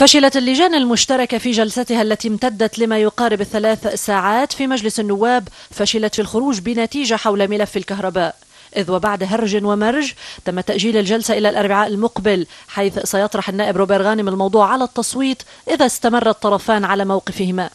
فشلت اللجان المشتركة في جلستها التي امتدت لما يقارب الثلاث ساعات في مجلس النواب فشلت في الخروج بنتيجة حول ملف الكهرباء. إذ وبعد هرج ومرج تم تأجيل الجلسة إلى الأربعاء المقبل حيث سيطرح النائب روبير غانم الموضوع على التصويت إذا استمر الطرفان على موقفهما.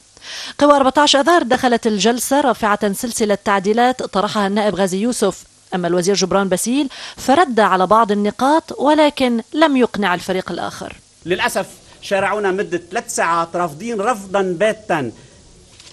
قوى 14 أذار دخلت الجلسة رافعة سلسلة تعديلات طرحها النائب غازي يوسف. أما الوزير جبران باسيل فرد على بعض النقاط ولكن لم يقنع الفريق الآخر. للأسف شارعونا مدة ثلاث ساعات رافضين رفضا باتا.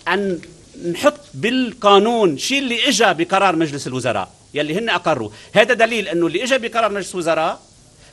أن نحط بالقانون شيء اللي اجى بقرار مجلس الوزراء يلي هن أقروا. هذا دليل إنه اللي اجى بقرار مجلس الوزراء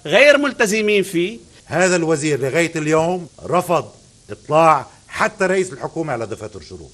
غير ملتزمين فيه. هذا الوزير لغاية اليوم رفض إطلاع حتى رئيس الحكومة على دفاتر شروط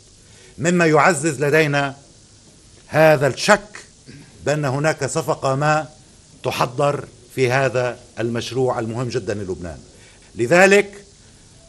مما يعزز لدينا هذا الشك بأن هناك صفقة ما تحضر في هذا المشروع المهم جدا للبنان. لذلك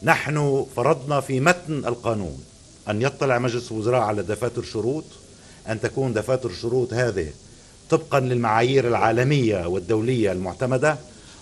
نحن فرضنا في متن القانون أن يطلع مجلس الوزراء على دفاتر شروط أن تكون دفاتر الشروط هذه طبقا للمعايير العالمية والدولية المعتمدة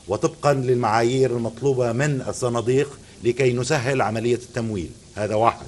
وطبقا للمعايير المطلوبة من الصناديق لكي نسهل عملية التمويل. هذا واحد.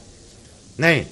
اثنين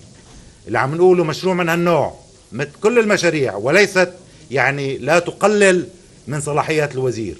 اللي عم نقوله مشروع من هالنوع مثل كل المشاريع وليست يعني لا تقلل من صلاحيات الوزير.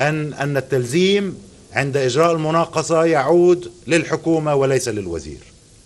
أن أن التلزيم عند إجراء المناقصة يعود للحكومة وليس للوزير.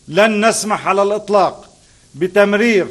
لن نسمح على الإطلاق بتمرير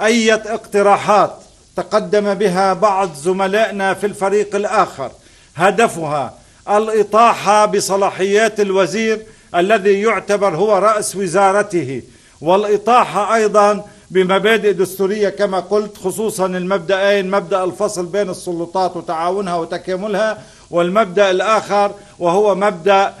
أي اقتراحات تقدم بها بعض زملائنا في الفريق الآخر. هدفها الإطاحة بصلاحيات الوزير الذي يعتبر هو رأس وزارته والإطاحة أيضا بمبادئ دستورية كما قلت خصوصا المبدأين مبدأ الفصل بين السلطات وتعاونها وتكاملها والمبدأ الآخر وهو مبدأ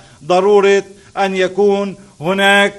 ضرورة أن يكون هناك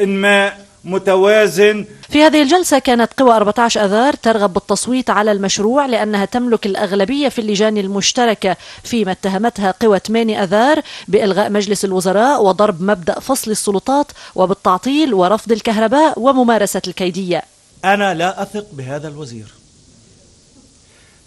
إنماء متوازن. في هذه الجلسة كانت قوى 14 أذار ترغب بالتصويت على المشروع لأنها تملك الأغلبية في اللجان المشتركة فيما اتهمتها قوى 8 أذار بإلغاء مجلس الوزراء وضرب مبدأ فصل السلطات وبالتعطيل ورفض الكهرباء وممارسة الكيدية. أنا لا أثق بهذا الوزير.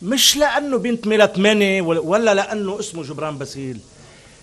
مش لأنه بينتمي لثمانية ولا لأنه اسمه جبران باسيل.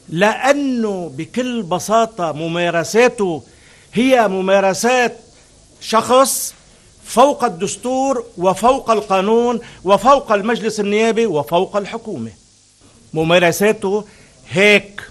لأنه بكل بساطة ممارساته هي ممارسات شخص فوق الدستور وفوق القانون وفوق المجلس النيابي وفوق الحكومة. ممارساته هيك.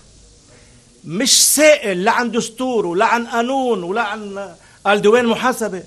مش سائل لا عن دستور ولا عن قانون ولا عن الديوان محاسبة.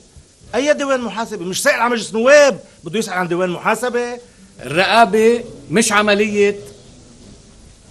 أي ديوان محاسبة؟ مش سائل عن مجلس نواب بده يسأل عن ديوان محاسبة؟ الرقابة مش عملية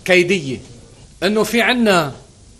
كيدية. إنه في عنا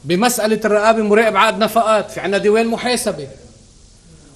بمسألة الرقابة مراقب عقد نفقات في عنا ديوان محاسبة.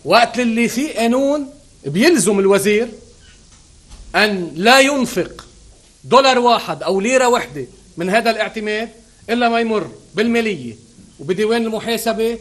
وقت اللي في قانون بيلزم الوزير أن لا ينفق دولار واحد أو ليرة واحدة من هذا الاعتماد إلا ما يمر بالمالية وبديوان المحاسبة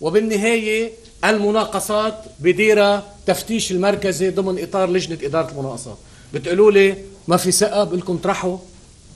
وبالنهاية المناقصات بديرة تفتيش المركزي ضمن إطار لجنة إدارة المناقصات. بتقولوا لي ما في ثقة بدكم تطرحوا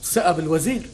ثقة بالوزير.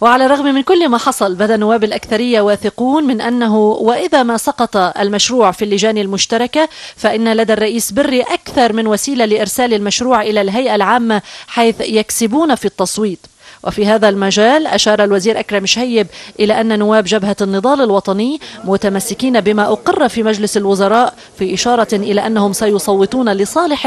وعلى الرغم من كل ما حصل بدا نواب الأكثرية واثقون من أنه وإذا ما سقط المشروع في اللجان المشتركة فإن لدى الرئيس بري أكثر من وسيلة لإرسال المشروع إلى الهيئة العامة حيث يكسبون في التصويت. وفي هذا المجال أشار الوزير أكرم شهيب إلى أن نواب جبهة النضال الوطني متمسكين بما أقر في مجلس الوزراء في إشارة إلى أنهم سيصوتون لصالح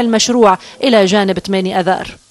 المشروع إلى جانب 8 أذار.